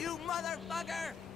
You motherfucker!